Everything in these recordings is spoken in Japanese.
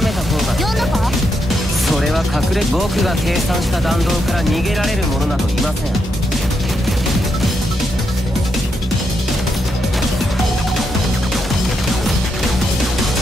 めた方が。それは隠れ僕が計算した弾道から逃げられる者などいません。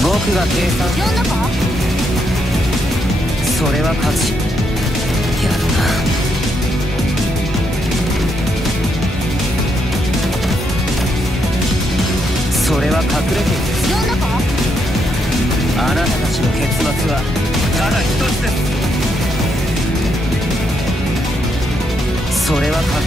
僕が計算。呼んだか？それは勝ち。やるな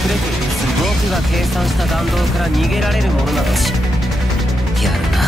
れは隠れている僕が計算した弾道から逃げられるものなどし。やるな。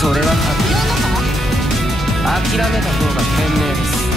それは諦めた方が賢明です。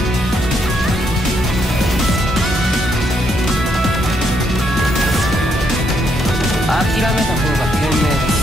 諦めた方が賢明です。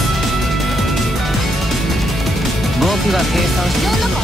僕が計算し呼んだか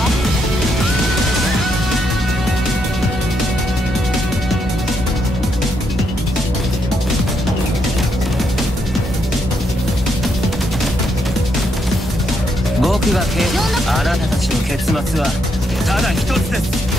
僕が計あなたたちの結末はただ一つです。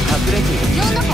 隠れている呼んだか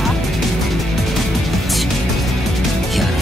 やるな。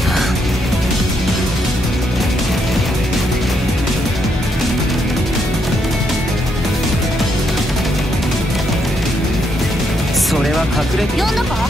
それは隠れて。いる呼んだか？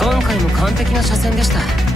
今回も完璧な車線でした。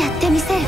やってみせ。る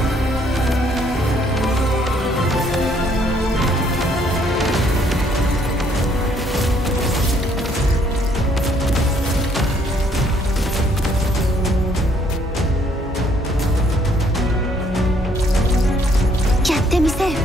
やってみせ。る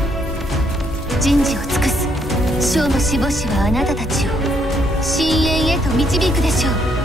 人事を尽くす。勝のしぼしはあなたたちを。深淵へと導くでしょう。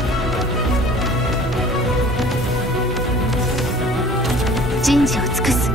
人事を尽くす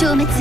消滅。や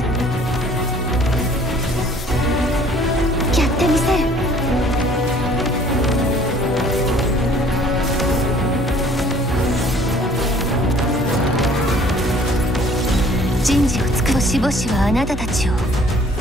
ってみせる。人事を尽くすしぼしはあなたたちを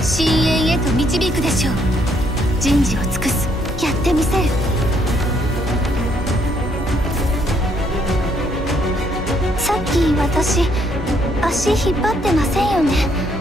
深淵へと導くでしょう。人事を尽くす。やってみせる。さっき私足引っ張ってませんよね？